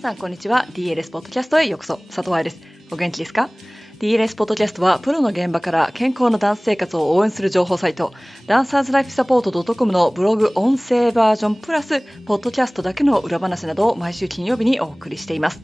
さんこんにちは。DLS ポッドキャストへようこそ。佐藤愛です。お元気ですか？DLS ポッドキャストはプロの現場から健康なダンス生活を応援する情報サイトダンサーズライフサポート .com のブログ音声バージョンプラスポッドキャストだけの裏話などを毎週金曜日にお送りしています。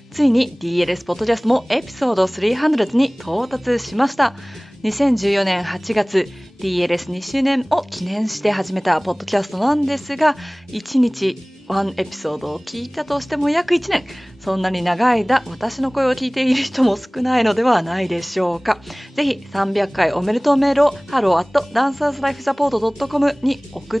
ついに DLS ポッドキャストもエピソード300に到達しました。2014年8月 DLS2 周年を記念して始めたポッドキャストなんですが1日1エピソードを聞いたとしても約1年。そんなに長い間、私の声を聞いている人も少ないのではないでしょうか。ぜひ300回おめでとうメールを hello.dancerslifesupport.com に送っ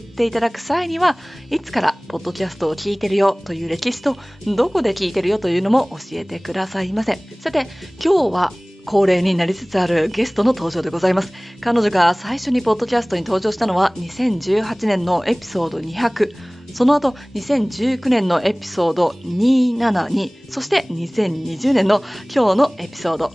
ていただく際には、いつからポッドキャストを聞いてるよという歴史と、どこで聞いてるよというのも教えてくださいませ。さて、今日は恒例になりつつあるゲストの登場でございます。彼女が最初にポッドキャストに登場したのは2018年のエピソード200。その後、2019年のエピソード272、そして2020年の今日のエピソード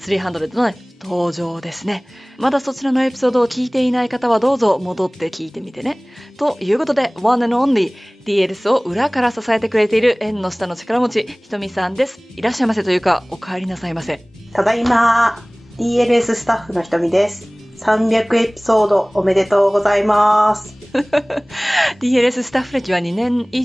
300の、ね、登場ですね。まだそちらのエピソードを聞いていない方はどうぞ戻って聞いてみてね。ということで、One and Only DLS を裏から支えてくれている縁の下の力持ち、ひとみさんです。いらっしゃいませというか、お帰りなさいませ。ただいま、DLS スタッフのひとみです。300エピソードおめでとうございます。DLS スタッフ歴は2年以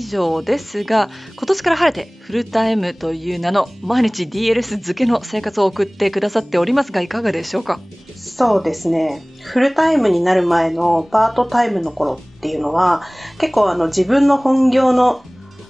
上ですが、今年から晴れてフルタイムという名の毎日 DLS 漬けの生活を送ってくださっておりますが、いかがでしょうか？そうですね。フルタイムになる前のパートタイムの頃っていうのは、結構あの自分の本業の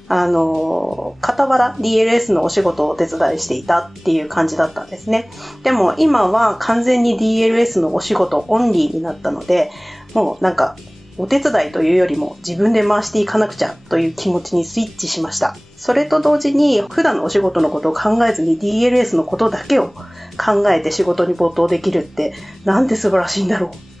あの、傍ら DLS のお仕事をお手伝いしていたっていう感じだったんですね。でも今は完全に DLS のお仕事オンリーになったので、もうなんかお手伝いというよりも自分で回していかなくちゃという気持ちにスイッチしました。それと同時に普段のお仕事のことを考えずに DLS のことだけを考えて仕事に没頭できるってなんて素晴らしいんだろう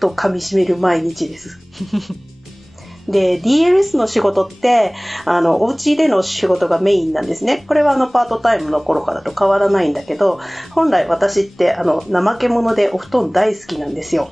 と噛み締める毎日です。で、DLS の仕事って、あの、お家での仕事がメインなんですね。これはあの、パートタイムの頃からと変わらないんだけど、本来私って、あの、怠け者でお布団大好きなんですよ。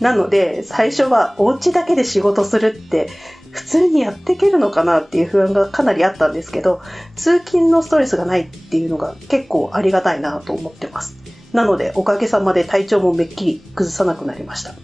なので、最初はお家だけで仕事するって普通にやっていけるのかなっていう不安がかなりあったんですけど、通勤のストレスがないっていうのが結構ありがたいなと思ってます。なので、おかげさまで体調もめっきり崩さなくなりました。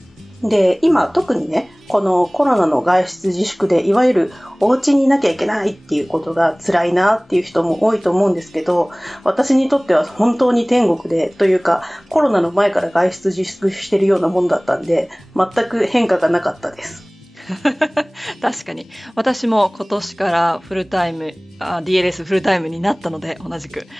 で、今特にね、このコロナの外出自粛で、いわゆるお家にいなきゃいけないっていうことが辛いなっていう人も多いと思うんですけど、私にとっては本当に天国で、というかコロナの前から外出自粛してるようなもんだったんで、全く変化がなかったです。確かに。私も今年からフルタイムあ、DLS フルタイムになったので、同じく、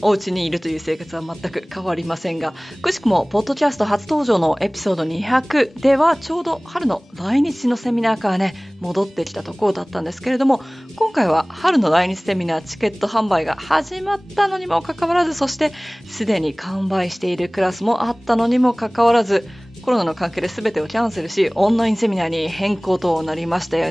お家にいるという生活は全く変わりませんが、くしくも、ポッドキャスト初登場のエピソード200では、ちょうど春の来日のセミナーからね、戻ってきたところだったんですけれども、今回は春の来日セミナーチケット販売が始まったのにもかかわらず、そして、すでに完売しているクラスもあったのにもかかわらず、コロナの関係で全てをキャンセルし、オンラインセミナーに変更となりましたよ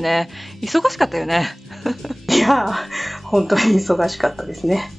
ね。忙しかったよね。いや、本当に忙しかったですね。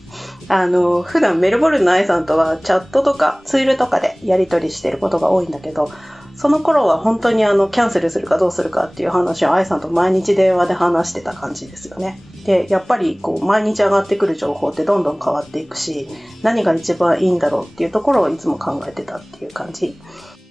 あの、普段メルボルンの愛さんとはチャットとかツールとかでやり取りしてることが多いんだけど、その頃は本当にあの、キャンセルするかどうするかっていう話を愛さんと毎日電話で話してた感じですよね。で、やっぱりこう、毎日上がってくる情報ってどんどん変わっていくし、何が一番いいんだろうっていうところをいつも考えてたっていう感じ。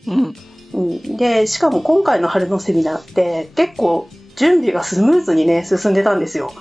うん。で、しかも今回の春のセミナーって結構準備がスムーズにね、進んでたんですよ。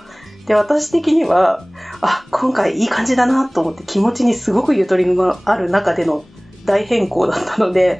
で、私的には、あ、今回いい感じだなと思って気持ちにすごくゆとりのある中での大変更だったので、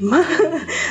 まあ、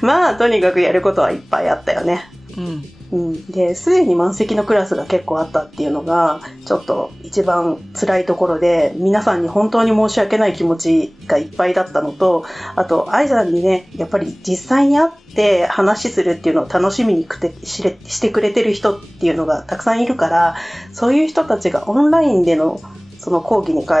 まあ、とにかくやることはいっぱいあったよね。うん。うん、で、すでに満席のクラスが結構あったっていうのが、ちょっと一番辛いところで、皆さんに本当に申し訳ない気持ちがいっぱいだったのと、あと、愛さんにね、やっぱり実際に会って話するっていうのを楽しみにくてしれしてくれてる人っていうのがたくさんいるから、そういう人たちがオンラインでのその講義に変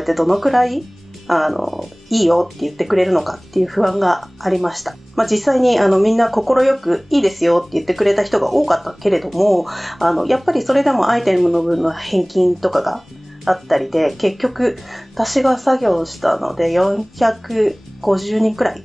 えてどのくらいあの、いいよって言ってくれるのかっていう不安がありました。まあ、実際にあのみんな快くいいですよって言ってくれた人が多かったけれども、あの、やっぱりそれでもアイテムの分の返金とかがあったりで、結局私が作業したので450人くらい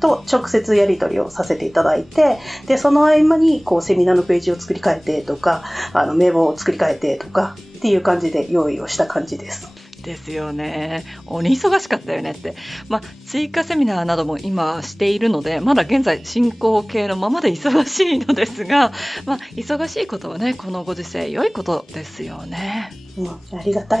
と直接やり取りをさせていただいて、で、その合間にこうセミナーのページを作り変えてとか、あの名簿を作り変えてとか、っていう感じで用意をした感じです。ですよね。鬼忙しかったよねって。まあ、追加セミナーなども今しているので、まだ現在進行形のままで忙しいのですが、まあ、忙しいことはね、このご時世良いことですよね。うん、ありがた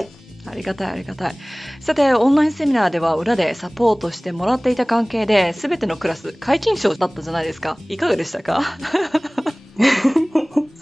い。ありがたいありがたい。さて、オンラインセミナーでは裏でサポートしてもらっていた関係で、すべてのクラス皆勤賞だったじゃないですか。いかがでしたか？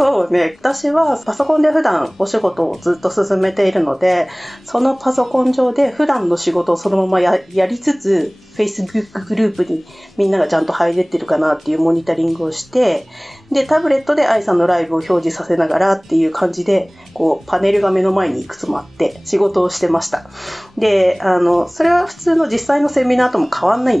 そうね。私はパソコンで普段お仕事をずっと進めているので、そのパソコン上で普段の仕事をそのままややりつつ、Facebook グループにみんながちゃんと入れてるかなっていうモニタリングをして、で、タブレットで愛さんのライブを表示させながらっていう感じで、こう、パネルが目の前にいくつもあって仕事をしてました。で、あの、それは普通の実際のセミナーとも変わんないん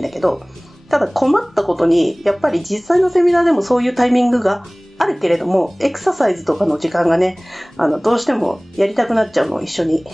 だけど、ただ困ったことに、やっぱり実際のセミナーでもそういうタイミングがあるけれども、エクササイズとかの時間がね、あの、どうしてもやりたくなっちゃうの、一緒に。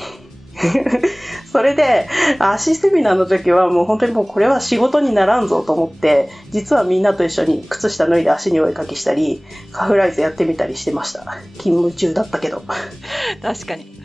それで、足セミナーの時はもう本当にもうこれは仕事にならんぞと思って、実はみんなと一緒に靴下脱いで足にお絵かきしたり、カフライズやってみたりしてました。勤務中だったけど。確かに。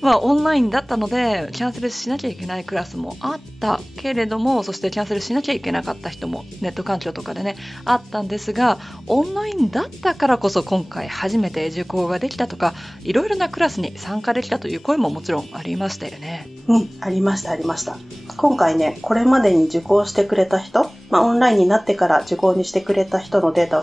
まあ、オンラインだったので、キャンセルしなきゃいけないクラスもあったけれども、そしてキャンセルしなきゃいけなかった人もネット環境とかでね、あったんですが、オンラインだったからこそ今回初めて受講ができたとか、いろいろなクラスに参加できたという声ももちろんありましたよね。うん、ありました、ありました。今回ね、これまでに受講してくれた人、まあ、オンラインになってから受講にしてくれた人のデータを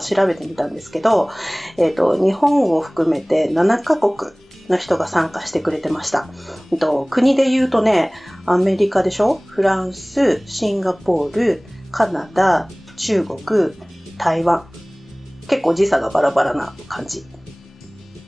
調べてみたんですけど、えっ、と、日本を含めて7カ国の人が参加してくれてました。えっと、国で言うとね、アメリカでしょ？フランス、シンガポール、カナダ、中国、台湾。結構時差がバラバラな感じ。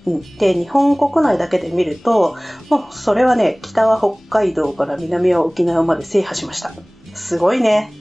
うん、で、日本国内だけで見ると、もうそれはね、北は北海道から南は沖縄まで制覇しました。すごいね。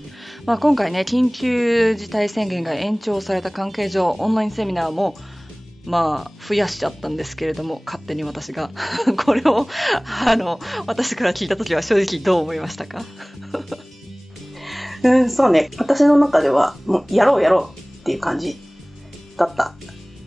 まあ、今回ね、緊急事態宣言が延長された関係上、オンラインセミナーも、まあ、増やしちゃったんですけれども、勝手に私が。これを、あの、私から聞いたときは正直どう思いましたか？うん、そうね。私の中では、もう、やろうやろうっていう感じだった。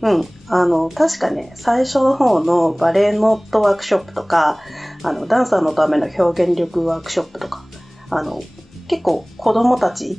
うん。あの、確かね、最初の方のバレエノートワークショップとか、あの、ダンサーのための表現力ワークショップとか、あの、結構子供たち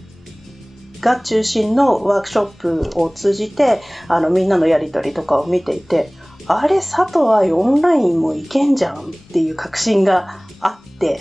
が中心のワークショップを通じて、あの、みんなのやりとりとかを見ていて、あれ、佐藤愛オンラインもいけんじゃんっていう確信があって、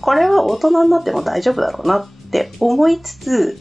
これは大人になっても大丈夫だろうなって思いつつ、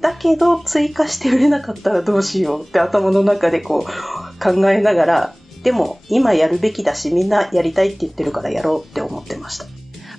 だけど追加して売れなかったらどうしようって頭の中でこう考えながら、でも今やるべきだしみんなやりたいって言ってるからやろうって思ってました。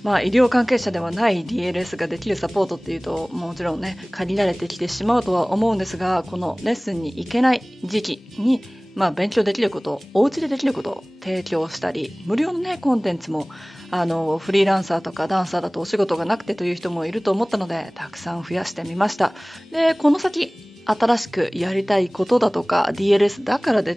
まあ、医療関係者ではない DLS ができるサポートっていうともちろんね限られてきてしまうとは思うんですがこのレッスンに行けない時期に、まあ、勉強できることお家でできることを提供したり無料のねコンテンツもあのフリーランサーとかダンサーだとお仕事がなくてという人もいると思ったのでたくさん増やしてみました。でこの先新しくやりたいことだとか DLS だからで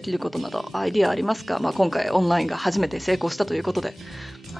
きることなどアイディアありますか、まあ、今回オンラインが初めて成功したということで。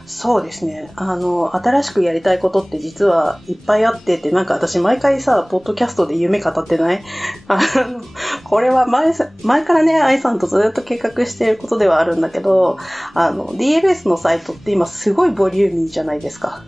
そうですね。あの、新しくやりたいことって実はいっぱいあってて、なんか私毎回さ、ポッドキャストで夢語ってない？あの、これは前、前からね、愛さんとずっと計画していることではあるんだけど、あの、DLS のサイトって今すごいボリューミーじゃないですか。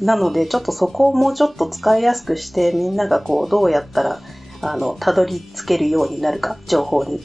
なので、ちょっとそこをもうちょっと使いやすくして、みんながこう、どうやったら、あの、たどり着けるようになるか、情報に。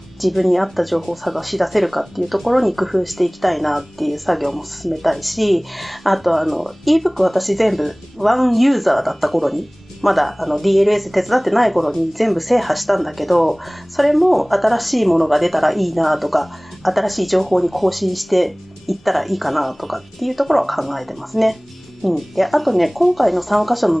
自分に合った情報を探し出せるかっていうところに工夫していきたいなっていう作業も進めたいし、あとあの、ebook 私全部ワンユーザーだった頃に、まだあの DLS 手伝ってない頃に全部制覇したんだけど、それも新しいものが出たらいいなとか、新しい情報に更新していったらいいかなとかっていうところは考えてますね。うん。で、あとね、今回の参加者の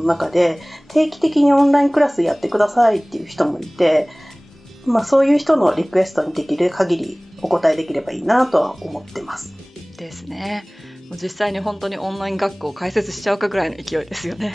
中で定期的にオンラインクラスやってくださいっていう人もいて、まあそういう人のリクエストにできる限りお答えできればいいなとは思ってます。ですね。実際に本当にオンライン学校を開設しちゃうかぐらいの勢いですよね。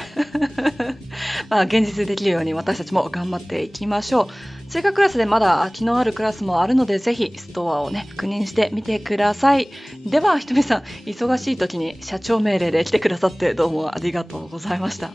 まあ現実できるように私たちも頑張っていきましょう。追加クラスでまだ空きのあるクラスもあるのでぜひストアをね確認してみてください。ではひとみさん忙しい時に社長命令で来てくださってどうもありがとうございました。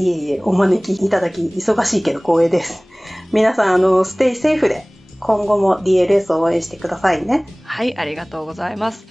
いえいえ、お招きいただき忙しいけど光栄です。皆さん、あの、ステイセーフで今後も DLS を応援してくださいね。はい、ありがとうございます。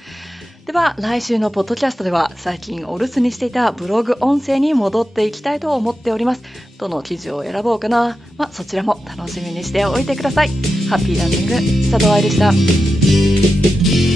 では、来週のポッドキャストでは、最近お留守にしていたブログ音声に戻っていきたいと思っております。どの記事を選ぼうかな。まあ、そちらも楽しみにしておいてください。ハッピーランディング、佐藤愛でした。